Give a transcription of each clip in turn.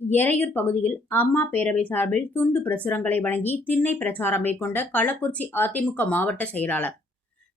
எறையூர் பகுதியில் அம்மா பேரவை சார்பில் துண்டு பிரசுரங்களை வழங்கி திண்ணை பிரச்சாரம் மேற்கொண்ட கள்ளக்குறிச்சி அதிமுக மாவட்ட செயலாளர்.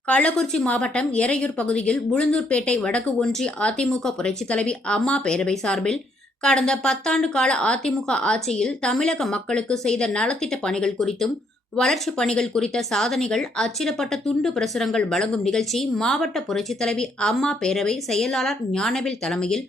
கள்ளக்குறிச்சி மாவட்டம் எறையூர் பகுதியில் உளுந்தூர்பேட்டை வடக்கு ஒன்றிய அதிமுக புரட்சித் தலைவி அம்மா பேரவை சார்பில் கடந்த பத்தாண்டு கால அதிமுக ஆட்சியில் தமிழக மக்களுக்கு செய்த நலத்திட்ட பணிகள் குறித்தும் வளர்ச்சிப் பணிகள் குறித்த சாதனைகள் அச்சிடப்பட்ட துண்டு பிரசுரங்கள் வழங்கும் நிகழ்ச்சி மாவட்ட புரட்சித் தலைவி அம்மா பேரவை செயலாளர் ஞானவேல் தலைமையில்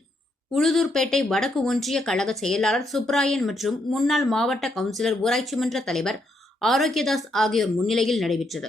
உளுதூர்பேட்டை வடக்கு ஒன்றிய கழக செயலாளர் சுப்ராயன் மற்றும் முன்னாள் மாவட்ட கவுன்சிலர் ஊராட்சி மன்ற தலைவர் ஆரோக்கியதாஸ் ஆகியோர் முன்னிலையில் நடைபெற்றது.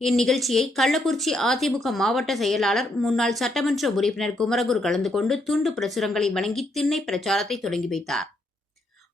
இந்நிகழ்ச்சியை கள்ளக்குறிச்சி அதிமுக மாவட்ட செயலாளர் முன்னாள் சட்டமன்ற உறுப்பினர் குமரகுரு கலந்து கொண்டு துண்டு பிரசுரங்களை வழங்கி திண்ணை பிரச்சாரத்தை தொடங்கி வைத்தார்.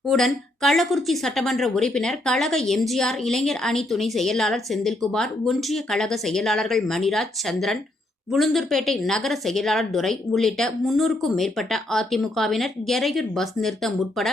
உடன் கள்ளக்குறிச்சி சட்டமன்ற உறுப்பினர் கழக எம்ஜிஆர் இளைஞர் அணி துணை செயலாளர் செந்தில்குமார் ஒன்றிய கழக செயலாளர்கள் மணிராஜ் சந்திரன் உளுந்தூர்பேட்டை நகர செயலாளர் துரை உள்ளிட்ட முன்னூறுக்கும் மேற்பட்ட அதிமுகவினர் எறையூர் பஸ் நிறுத்தம் உட்பட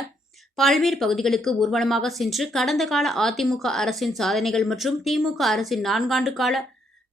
பல்வேறு பகுதிகளுக்கு ஊர்வலமாக சென்று கடந்த கால அதிமுக அரசின் சாதனைகள் மற்றும் திமுக அரசின் நான்காண்டு கால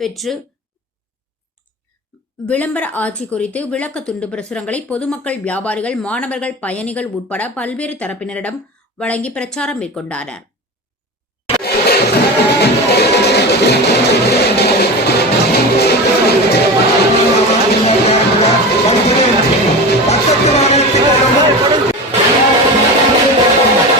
பெற்று விளம்பர ஆட்சி குறித்து விளக்க துண்டு பிரசுரங்களை பொதுமக்கள் வியாபாரிகள் மாணவர்கள் பயணிகள் உட்பட பல்வேறு தரப்பினரிடம் வழங்கி பிரச்சாரம் மேற்கொண்டனர்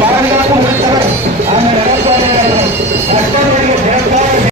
பாருங்கள் பாருங்கள்